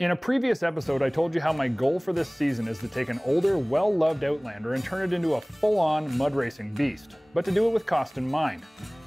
In a previous episode, I told you how my goal for this season is to take an older, well-loved Outlander and turn it into a full-on mud racing beast, but to do it with cost in mind.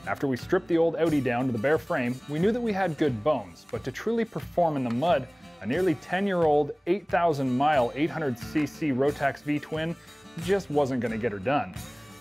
After we stripped the old Audi down to the bare frame, we knew that we had good bones, but to truly perform in the mud, a nearly 10-year-old, 8,000-mile 800cc Rotax V-twin just wasn't going to get her done.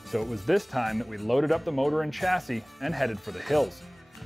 So it was this time that we loaded up the motor and chassis and headed for the hills.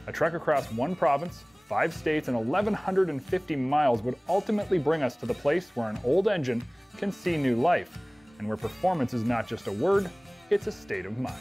A trek across one province, five states, and 1,150 miles would ultimately bring us to the place where an old engine can see new life, and where performance is not just a word, it's a state of mind.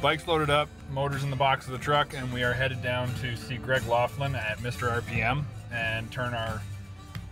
Bike's loaded up, motors in the box of the truck, and we are headed down to see Greg Laughlin at Mr. RPM and turn our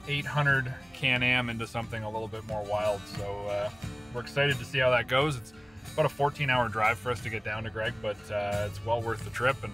800 Can-Am into something a little bit more wild. So uh, we're excited to see how that goes. It's about a 14 hour drive for us to get down to Greg, but uh, it's well worth the trip. And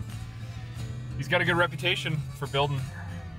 he's got a good reputation for building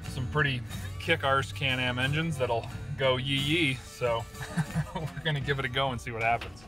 some pretty kick-arse Can-Am engines that'll go yee-yee. So we're gonna give it a go and see what happens.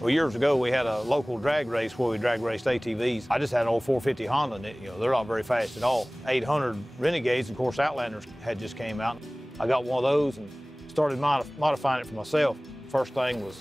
Well, years ago, we had a local drag race where we drag raced ATVs. I just had an old 450 Honda, and it, you know, they're not very fast at all. 800 Renegades, of course, Outlanders had just came out. I got one of those and started modif modifying it for myself. First thing was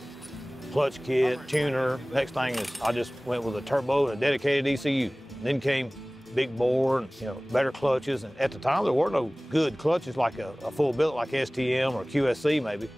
clutch kit, tuner. Next thing is I just went with a turbo and a dedicated ECU. And then came big bore and you know better clutches. And at the time, there were no good clutches like a, a full billet like STM or QSC maybe.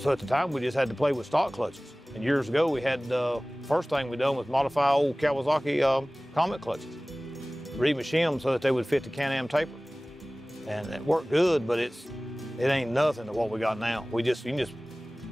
So at the time, we just had to play with stock clutches. And years ago, we had, uh, first thing we done was modify old Kawasaki uh, Comet clutches. Remachine them so that they would fit the Can-Am taper. And it worked good, but it's, it ain't nothing to what we got now. We just, you can just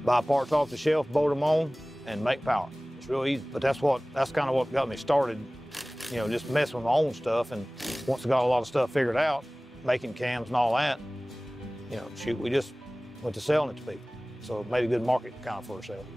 buy parts off the shelf, bolt them on, and make power. It's real easy, but that's what, that's kind of what got me started you know, just messing with my own stuff. And once I got a lot of stuff figured out, making cams and all that, you know, shoot, we just went to selling it to people. So it made a good market kind of for ourselves.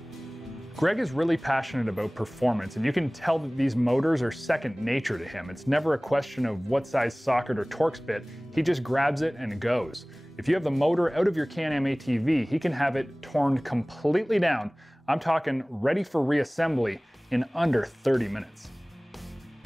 Greg is really passionate about performance, and you can tell that these motors are second nature to him. It's never a question of what size socket or Torx bit, he just grabs it and goes. If you have the motor out of your Can-Am ATV, he can have it torn completely down. I'm talking ready for reassembly in under 30 minutes.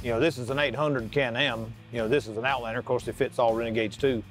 You know, this is an 800 Can-Am. You know, this is an Outlander. Of course, it fits all Renegades too.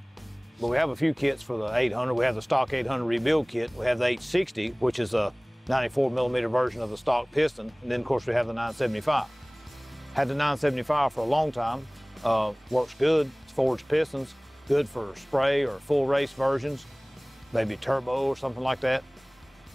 But we have a few kits for the 800. We have the stock 800 rebuild kit. We have the 860, which is a 94 millimeter version of the stock piston. And then, of course, we have the 975. Had the 975 for a long time. Uh, works good. It's forged pistons. Good for spray or full race versions. Maybe turbo or something like that.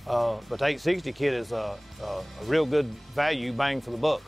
Uh, but the 860 kit is a, a, a real good value bang for the buck.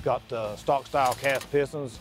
It's got uh, stock style cast pistons,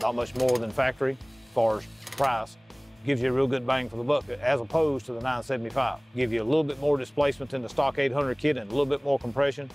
not much more than factory as far as price. Gives you a real good bang for the buck as opposed to the 975. Give you a little bit more displacement than the stock 800 kit and a little bit more compression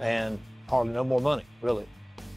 and hardly no more money, really.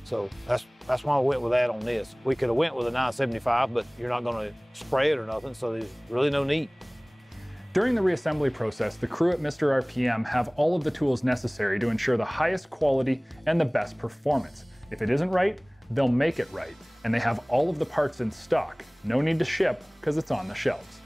So that's that's why I went with that on this. We could have went with a 975, but you're not gonna spray it or nothing, so there's really no need. During the reassembly process, the crew at Mr. RPM have all of the tools necessary to ensure the highest quality and the best performance. If it isn't right, they'll make it right, and they have all of the parts in stock. No need to ship, because it's on the shelves.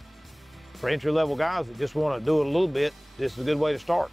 For entry-level guys that just want to do it a little bit, this is a good way to start.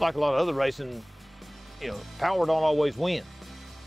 Like a lot of other racing, you know, power don't always win.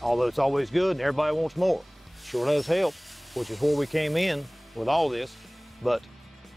Although it's always good and everybody wants more. Sure does help, which is where we came in with all this. But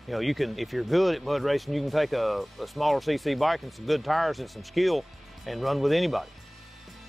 you know, you can, if you're good at mud racing, you can take a, a smaller CC bike and some good tires and some skill and run with anybody.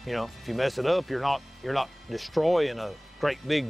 You know, if you mess it up, you're not, you're not destroying a great big,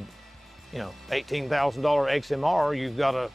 you know, $18,000 XMR. You've got a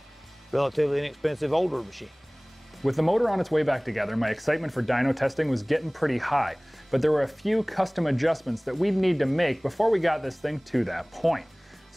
relatively inexpensive older machine. With the motor on its way back together, my excitement for dyno testing was getting pretty high, but there were a few custom adjustments that we'd need to make before we got this thing to that point.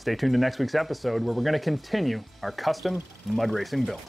Stay tuned to next week's episode where we're going to continue our custom mud racing build.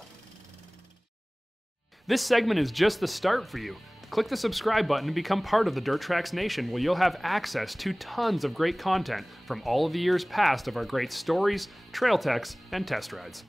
This segment is just the start for you. Click the subscribe button and become part of the Dirt Trax Nation where you'll have access to tons of great content from all of the years past of our great stories, trail techs, and test rides.